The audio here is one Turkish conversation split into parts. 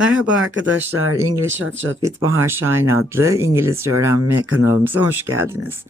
Merhaba arkadaşlar, English Hot Shot with Bahar Şahin adlı İngilizce öğrenme kanalımıza hoş geldiniz.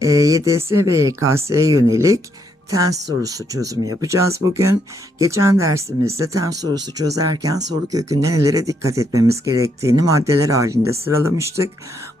E, YDS ve YKS'ye yönelik tens sorusu çözümü yapacağız bugün. Geçen dersimizde tens sorusu çözerken soru kökünde nelere dikkat etmemiz gerektiğini maddeler halinde sıralamıştık.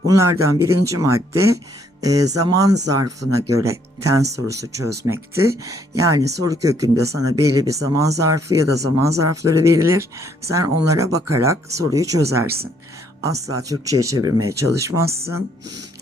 Bunlardan birinci madde e, zaman zarfına göre tens sorusu çözmekti. Yani soru kökünde sana belli bir zaman zarfı ya da zaman zarfları verilir. Sen onlara bakarak soruyu çözersin. Asla Türkçe'ye çevirmeye çalışmazsın.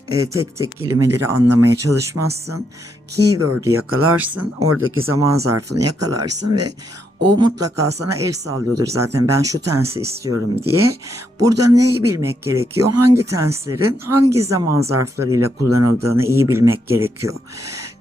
E, tek tek kelimeleri anlamaya çalışmazsın. Keyword'ü yakalarsın. Oradaki zaman zarfını yakalarsın ve o mutlaka sana el sallıyordur zaten ben şu tensi istiyorum diye. Burada neyi bilmek gerekiyor? Hangi tenslerin hangi zaman zarflarıyla kullanıldığını iyi bilmek gerekiyor.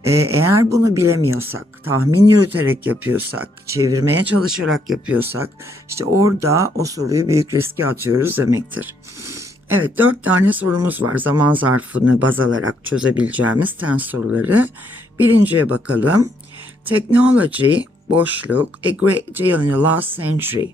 Ee, eğer bunu bilemiyorsak, tahmin yürüterek yapıyorsak, çevirmeye çalışarak yapıyorsak işte orada o soruyu büyük riske atıyoruz demektir. Evet dört tane sorumuz var zaman zarfını baz alarak çözebileceğimiz tens soruları. Birinciye bakalım. Technology boşluk a great deal in the last century.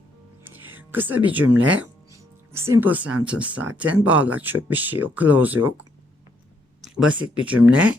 Kısa bir cümle. Simple sentence zaten. Bağlaç yok, bir şey yok, clause yok. Basit bir cümle.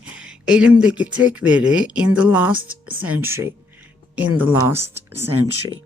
Elimdeki tek veri in the last century. In the last century.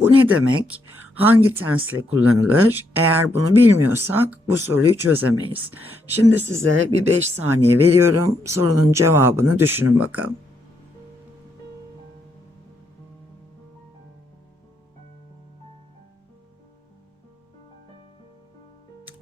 Bu ne demek? Hangi tensle kullanılır? Eğer bunu bilmiyorsak bu soruyu çözemeyiz. Şimdi size bir 5 saniye veriyorum. Sorunun cevabını düşünün bakalım.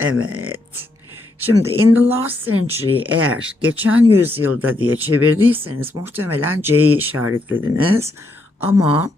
Evet. Şimdi in the last century eğer geçen yüzyılda diye çevirdiyseniz muhtemelen C'yi işaretlediniz. Ama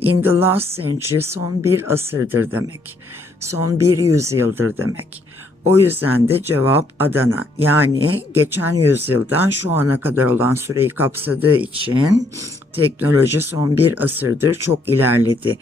in the last century son bir asırdır demek. Son bir yüzyıldır demek. O yüzden de cevap Adana. Yani geçen yüzyıldan şu ana kadar olan süreyi kapsadığı için teknoloji son bir asırdır çok ilerledi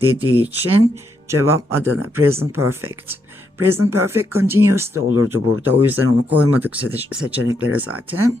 dediği için cevap Adana. Present perfect. Present Perfect Continuous de olurdu burada. O yüzden onu koymadık seçeneklere zaten.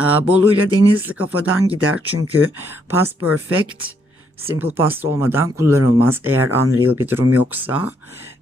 Bolu ile Denizli kafadan gider çünkü Past Perfect Simple Past olmadan kullanılmaz eğer unreal bir durum yoksa.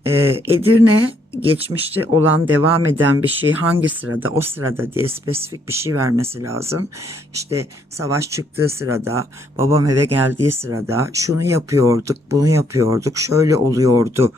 Ee, Edirne geçmişte olan devam eden bir şey hangi sırada o sırada diye spesifik bir şey vermesi lazım. İşte savaş çıktığı sırada babam eve geldiği sırada şunu yapıyorduk bunu yapıyorduk şöyle oluyordu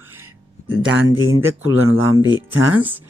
dendiğinde kullanılan bir tense.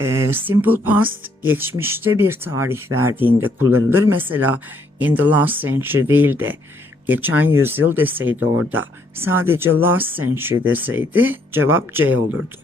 E, simple past geçmişte bir tarih verdiğinde kullanılır. Mesela in the last century değil de geçen yüzyıl deseydi orada sadece last century deseydi cevap C olurdu.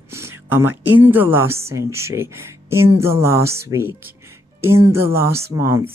Ama in the last century, in the last week, in the last month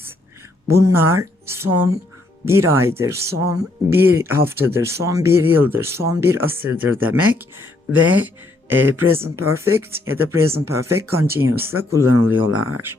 bunlar son bir aydır, son bir haftadır, son bir yıldır, son bir asırdır demek ve e, present perfect ya da present perfect continuous'la kullanılıyorlar.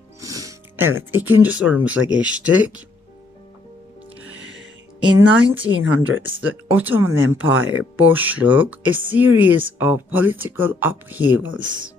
Evet, ikinci sorumuza geçtik. In 1900s, the Ottoman Empire boşluk a series of political upheavals.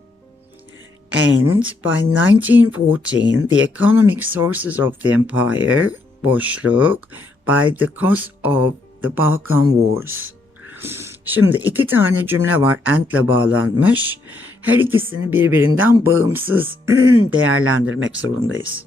And by 1914, the economic sources of the empire boşluk by the cause of the Balkan Wars. Şimdi iki tane cümle var and'le bağlanmış. Her ikisini birbirinden bağımsız değerlendirmek zorundayız.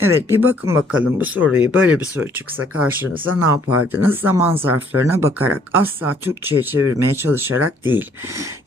Evet bir bakın bakalım bu soruyu böyle bir soru çıksa karşınıza ne yapardınız? Zaman zarflarına bakarak asla Türkçe'ye çevirmeye çalışarak değil.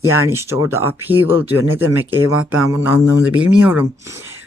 Yani işte orada upheaval diyor ne demek eyvah ben bunun anlamını bilmiyorum.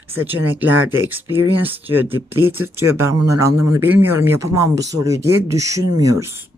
Seçeneklerde experience diyor depleted diyor ben bunların anlamını bilmiyorum yapamam bu soruyu diye düşünmüyoruz.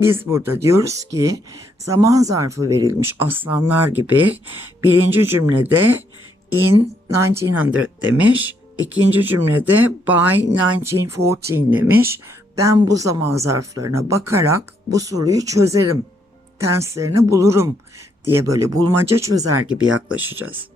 Biz burada diyoruz ki zaman zarfı verilmiş aslanlar gibi birinci cümlede in 1900 demiş. ikinci cümlede by 1914 demiş. Ben bu zaman zarflarına bakarak bu soruyu çözerim. Tenslerini bulurum diye böyle bulmaca çözer gibi yaklaşacağız.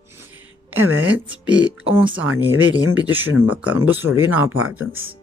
Evet bir 10 saniye vereyim bir düşünün bakalım bu soruyu ne yapardınız?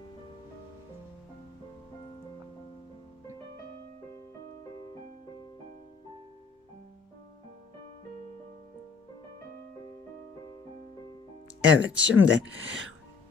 Evet şimdi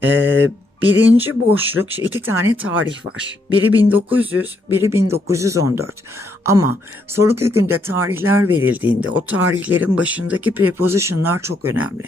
e, Birinci boşluk iki tane tarih var. Biri 1900, biri 1914. Ama soru kökünde tarihler verildiğinde o tarihlerin başındaki prepositionlar çok önemli.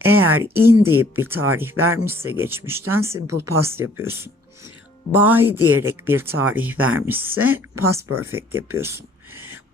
Eğer in deyip bir tarih vermişse geçmişten simple past yapıyorsun. By diyerek bir tarih vermişse past perfect yapıyorsun.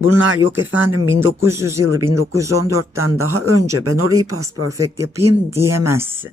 Bunlar yok efendim 1900 yılı 1914'ten daha önce ben orayı past perfect yapayım diyemezsin.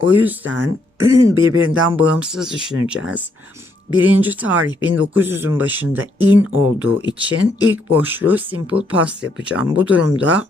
O yüzden birbirinden bağımsız düşüneceğiz. Birinci tarih 1900'ün başında in olduğu için ilk boşluğu simple past yapacağım. Bu durumda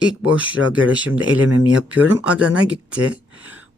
ilk boşluğa göre şimdi elememi yapıyorum. Adana gitti,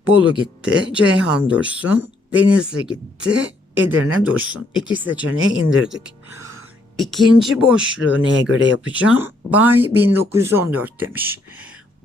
Bolu gitti, Ceyhan dursun, Denizli gitti, Edirne dursun. İki seçeneği indirdik. İkinci boşluğu neye göre yapacağım? By 1914 demiş.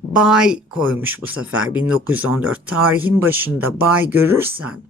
By koymuş bu sefer 1914. Tarihin başında by görürsen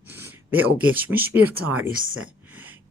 ve o geçmiş bir tarihse,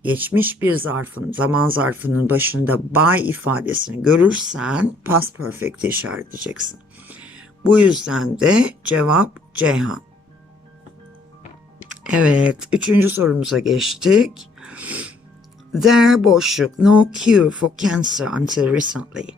geçmiş bir zarfın, zaman zarfının başında by ifadesini görürsen past perfect işaretleyeceksin. Bu yüzden de cevap Ceyhan. Evet, üçüncü sorumuza geçtik. There boşluk no cure for cancer until recently.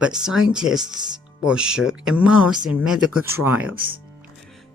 But scientists boşluk a mouse in medical trials.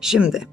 Şimdi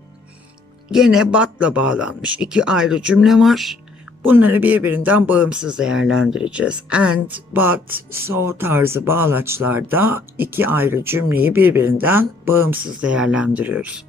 gene but'la bağlanmış iki ayrı cümle var. Bunları birbirinden bağımsız değerlendireceğiz. And, but, so tarzı bağlaçlarda iki ayrı cümleyi birbirinden bağımsız değerlendiriyoruz.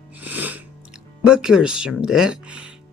Bakıyoruz şimdi.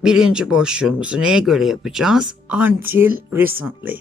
Birinci boşluğumuzu neye göre yapacağız? Until recently.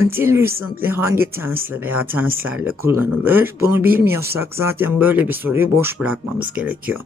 Until recently hangi tensle veya tenslerle kullanılır? Bunu bilmiyorsak zaten böyle bir soruyu boş bırakmamız gerekiyor.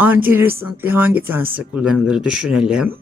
Until recently hangi tensle kullanılır düşünelim.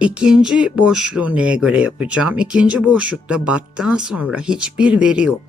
İkinci boşluğu neye göre yapacağım? İkinci boşlukta battan sonra hiçbir veri yok.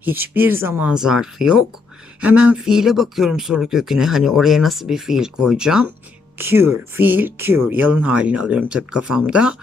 Hiçbir zaman zarfı yok. Hemen fiile bakıyorum soru köküne. Hani oraya nasıl bir fiil koyacağım? Cure, fiil cure. Yalın halini alıyorum tabii kafamda.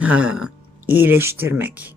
Ha, iyileştirmek.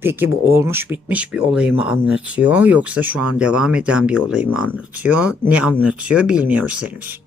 Peki bu olmuş bitmiş bir olayı mı anlatıyor yoksa şu an devam eden bir olayı mı anlatıyor? Ne anlatıyor bilmiyoruz henüz.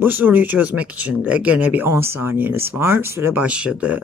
Bu soruyu çözmek için de gene bir 10 saniyeniz var. Süre başladı.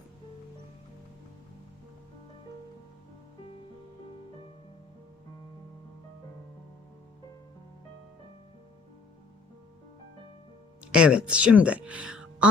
Evet, şimdi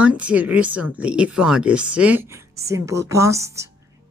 until recently ifadesi simple past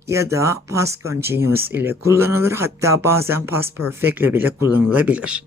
ya da past continuous ile kullanılır. Hatta bazen past perfect ile bile kullanılabilir.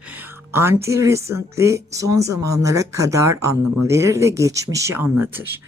Until recently son zamanlara kadar anlamı verir ve geçmişi anlatır.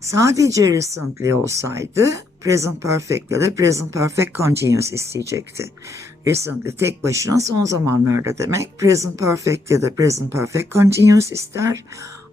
Sadece recently olsaydı present perfect ya da present perfect continuous isteyecekti. Recently tek başına son zamanlarda demek. Present perfect ya da present perfect continuous ister.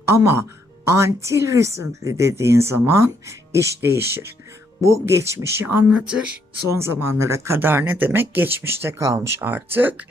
Ama until recently dediğin zaman iş değişir. Bu geçmişi anlatır. Son zamanlara kadar ne demek? Geçmişte kalmış artık.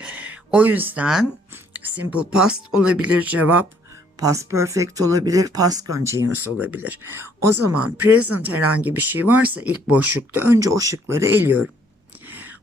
O yüzden simple past olabilir cevap. Past perfect olabilir, past continuous olabilir. O zaman present herhangi bir şey varsa ilk boşlukta önce o şıkları eliyorum.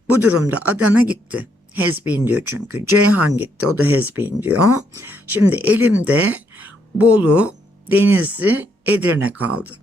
Bu durumda Adana gitti. Has been diyor çünkü. Ceyhan gitti. O da has been diyor. Şimdi elimde Bolu, Denizli, Edirne kaldı.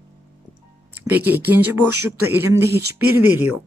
Peki ikinci boşlukta elimde hiçbir veri yok.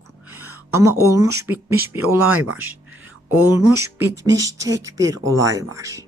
Ama olmuş bitmiş bir olay var. Olmuş bitmiş tek bir olay var.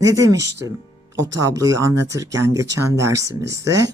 Ne demiştim o tabloyu anlatırken geçen dersimizde?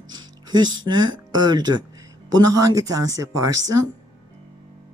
Hüsnü öldü. Bunu hangi tens yaparsın?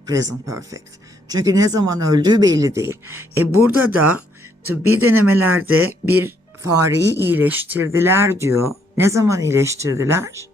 Present perfect. Çünkü ne zaman öldüğü belli değil. E burada da tıbbi denemelerde bir fareyi iyileştirdiler diyor. Ne zaman iyileştirdiler?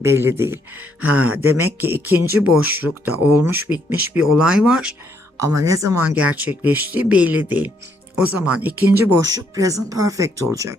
Belli değil. Ha demek ki ikinci boşlukta olmuş bitmiş bir olay var ama ne zaman gerçekleştiği belli değil. O zaman ikinci boşluk present perfect olacak.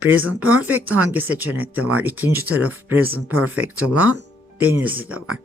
Present perfect hangi seçenekte var? İkinci tarafı present perfect olan Denizli'de var.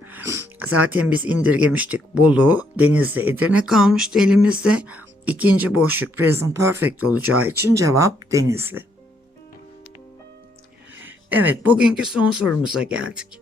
Zaten biz indirgemiştik Bolu, Denizli, Edirne kalmıştı elimizde. İkinci boşluk present perfect olacağı için cevap Denizli. Evet, bugünkü son sorumuza geldik.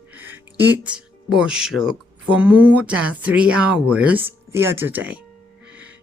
It boşluk for more than three hours the other day.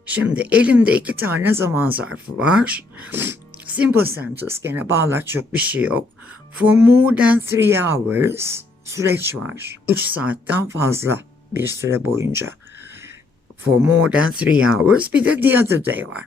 Şimdi elimde iki tane zaman zarfı var. Simple sentence gene bağlaç çok bir şey yok. For more than three hours süreç var. 3 saatten fazla bir süre boyunca. For more than three hours bir de the other day var.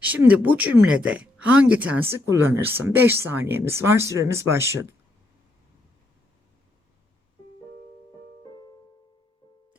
Şimdi bu cümlede hangi tensi kullanırsın? 5 saniyemiz var süremiz başladı.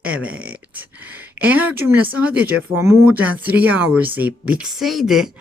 Evet. Eğer cümle sadece for more than three hours deyip bitseydi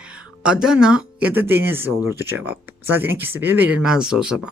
Adana ya da Denizli olurdu cevap. Zaten ikisi biri verilmezdi o zaman.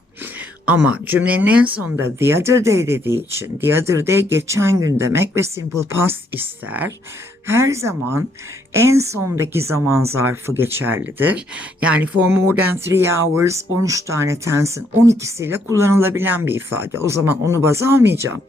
Ama cümlenin en sonunda the other day dediği için the other day geçen gün demek ve simple past ister. Her zaman en sondaki zaman zarfı geçerlidir. Yani for more than three hours 13 tane tensin 12'siyle kullanılabilen bir ifade. O zaman onu baz almayacağım.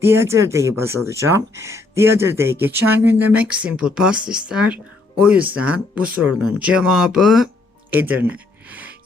The other day'i baz alacağım. The other day geçen gün demek simple past ister. O yüzden bu sorunun cevabı Edirne.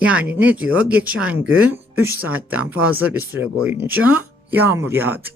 Yani ne diyor? Geçen gün 3 saatten fazla bir süre boyunca yağmur yağdı.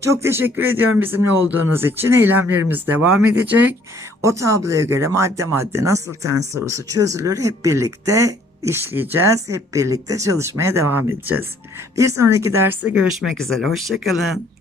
Çok teşekkür ediyorum bizimle olduğunuz için. Eylemlerimiz devam edecek. O tabloya göre madde madde nasıl tens sorusu çözülür hep birlikte işleyeceğiz. Hep birlikte çalışmaya devam edeceğiz. Bir sonraki derste görüşmek üzere. Hoşçakalın.